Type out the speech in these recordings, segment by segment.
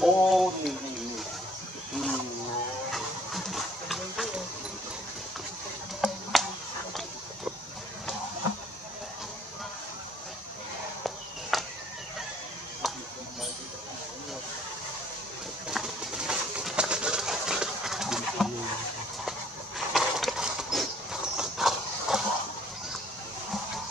おー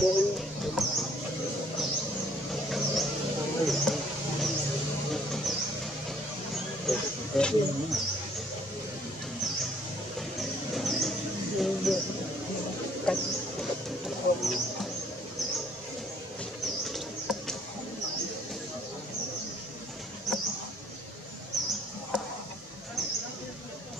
Thank you.